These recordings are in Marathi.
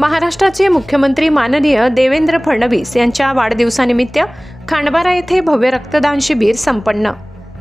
महाराष्ट्राचे मुख्यमंत्री माननीय देवेंद्र फडणवीस यांच्या वाढदिवसानिमित्त खांडबारा येथे भव्य रक्तदान शिबिर संपन्न.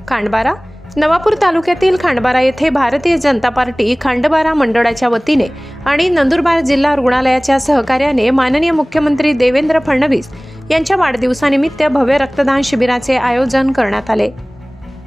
खांडबारा नवापूर तालुक्यातील खांडबारा येथे भारतीय जनता पार्टी खांडबारा मंडळाच्या वतीने आणि नंदुरबार जिल्हा रुग्णालयाच्या सहकार्याने माननीय मुख्यमंत्री देवेंद्र फडणवीस यांच्या वाढदिवसानिमित्त भव्य रक्तदान शिबिराचे आयोजन करण्यात आले.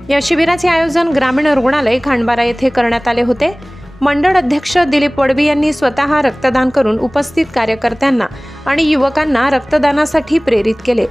या शिबिराचे आयोजन ग्रामीण रुग्णालय खांडबारा येथे करण्यात आले होते. मंडळ अध्यक्ष दिलीप वडवी यांनी स्वतः रक्तदान करून उपस्थित कार्यकर्त्यांना आणि युवकांना रक्तदानासाठी प्रेरित केले.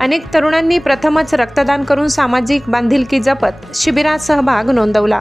अनेक तरुणांनी प्रथमच रक्तदान करून सामाजिक बांधिलकी जपत शिबिरात सहभाग नोंदवला.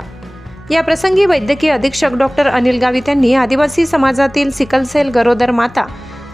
या प्रसंगी वैद्यकीय अधीक्षक डॉक्टर अनिल गावित यांनी आदिवासी समाजातील सिकलसेल गरोदर माता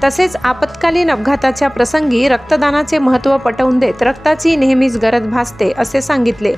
तसेच आपत्कालीन अपघाताच्या प्रसंगी रक्तदानाचे महत्त्व पटवून देत रक्ताची नेहमीच गरज भासते असे सांगितले.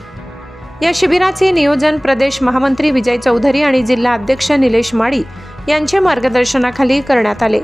या शिबिराचे नियोजन प्रदेश महामंत्री विजय चौधरी आणि जिल्हा अध्यक्ष निलेश माळी यांच्या मार्गदर्शनाखाली करण्यात आले.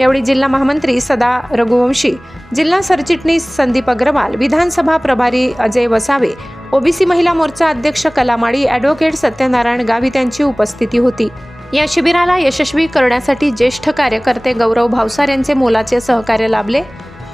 यावेळी जिल्हा महामंत्री सदा रघुवंशी जिल्हा सरचिटणीस संदीप अग्रवाल विधानसभा प्रभारी अजय वसावे ओबीसी महिला मोर्चा अध्यक्ष कलामाळी ॲडव्होकेट सत्यनारायण गावित यांची उपस्थिती होती. या शिबिराला यशस्वी करण्यासाठी ज्येष्ठ कार्यकर्ते गौरव भावसार यांचे मोलाचे सहकार्य लाभले.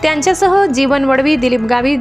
त्यांच्यासह जीवन वडवी दिलीप गावित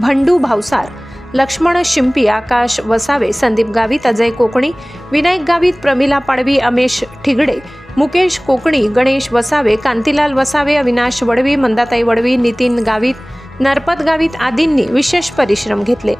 भंडू भावसार लक्ष्मण शिंपी आकाश वसावे संदीप गावित अजय कोकणी विनायक गावित प्रमिला पाडवी अमेश ठिगडे मुकेश कोकणी गणेश वसावे कांतीलाल वसावे अविनाश वडवी मंदाताई वडवी नितीन गावित नरपत गावित आदींनी विशेष परिश्रम घेतले.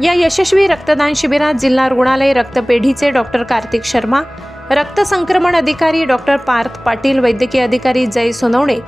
या यशस्वी रक्तदान शिबिरात जिल्हा रुग्णालय रक्तपेढीचे डॉक्टर कार्तिक शर्मा रक्त संक्रमण अधिकारी डॉक्टर पार्थ पाटील वैद्यकीय अधिकारी जय सोनवणे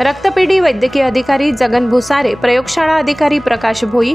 रक्तपेढी वैद्यकीय अधिकारी जगन भुसारे प्रयोगशाळा अधिकारी Prakash Bhoi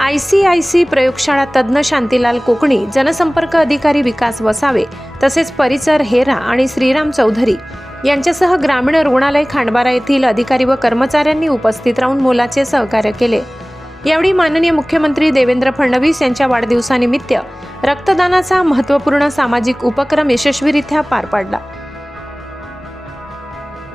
I C I C प्रयोगशाळा तज्ज्ञ शांतीलाल कोकणी जनसंपर्क अधिकारी विकास वसावे तसेच परिचर हेरा आणि श्रीराम चौधरी यांच्यासह ग्रामीण रुग्णालय खांडबारा येथील अधिकारी व कर्मचाऱ्यांनी उपस्थित राहून मोलाचे सहकार्य केले. यावेळी माननीय मुख्यमंत्री देवेंद्र फडणवीस यांच्या वाढदिवसानिमित्त रक्तदानाचा महत्त्वपूर्ण सामाजिक उपक्रम यशस्वीरित्या पार पाडला.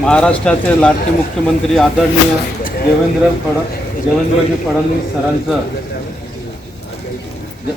महाराष्ट्राचे लाडके मुख्यमंत्री आदरणीय देवेंद्र फड देवेंद्रजी फडणवीस सरांचं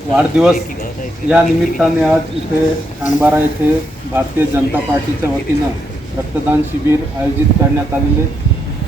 वाढदिवस या निमित्ताने आज इथे खांडबारा येथे भारतीय जनता पार्टीच्या वतीनं रक्तदान शिबिर आयोजित करण्यात आलेले.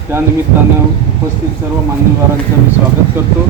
त्यानिमित्तानं उपस्थित सर्व मान्यवरांचं मी स्वागत करतो.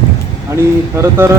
आणि खरं तर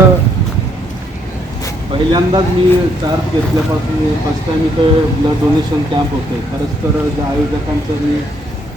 पहिल्यांदाच मी चार्ज घेतल्यापासून फर्स्ट टाईम इथं ब्लड डोनेशन कॅम्प होते खरंच तर ज्या आयोजकांचं मी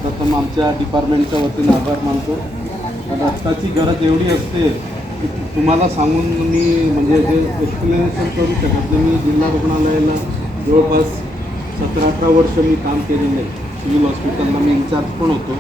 प्रथम आमच्या डिपार्टमेंटच्या वतीनं आभार मानतो. कारण रक्ताची गरज एवढी असते की तुम्हाला सांगून मी म्हणजे हे एक्सप्लेनेशन करू शकत नाही. मी जिल्हा रुग्णालयाला जवळपास सतरा अठरा वर्ष मी काम केलेलं आहे. सिव्हिल हॉस्पिटलला मी इन्चार्ज पण होतो.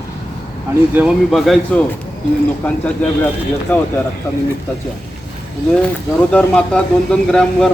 आणि जेव्हा मी बघायचो की लोकांच्या ज्या वेळात व्यथा होत्या रक्तानिमित्ताच्या म्हणजे गरोदर माता दोन दोन ग्रॅमवर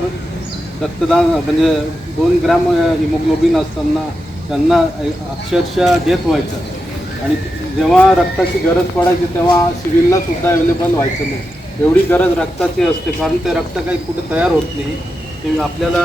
रक्तदान म्हणजे दोन ग्रॅम हिमोग्लोबिन असताना त्यांना अक्षरशः डेथ व्हायचं. आणि जेव्हा रक्ताची गरज पडायची तेव्हा सिव्हिलला सुद्धा अवेलेबल व्हायचं नाही. एवढी गरज रक्ताची असते कारण ते रक्त काही कुठे तयार होत नाही. ते आपल्याला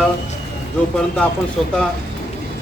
जोपर्यंत आपण स्वतः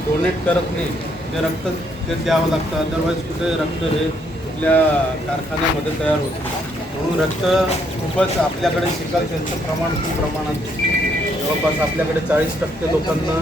डोनेट करत नाही ते रक्त ते द्यावं लागतं. अदरवाईज कुठे रक्त हे कुठल्या कारखान्यामध्ये तयार होतं म्हणून रक्त खूपच आपल्याकडे शिकल सेलचं प्रमाण खूप प्रमाणात जवळपास आपल्याकडे चाळीस टक्के लोकांना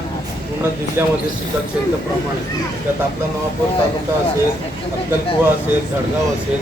पूर्ण जिल्ह्यामध्ये शिकल प्रमाण. त्यात आपला नवापूर तालुका असेल अक्कलकुवा असेल धडगाव असेल.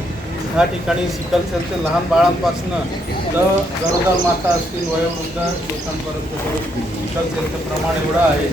ह्या ठिकाणी सिकल सेलचे लहान बाळांपासनं तर गरोदर माता असतील वयोवृद्ध लोकांपर्यंत सिकल सेलचं प्रमाण एवढं आहे.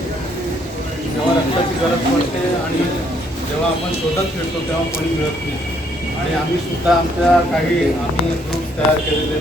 जेव्हा रक्ताची गरज पडते आणि जेव्हा आपण शोधत फिरतो तेव्हा कोणी मिळत नाही. आणि आम्ही सुद्धा आमच्या काही आम्ही ग्रुप तयार केलेले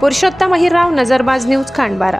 पुरुषोत्तम अहिरराव नजरबाज न्यूज खांडबारा.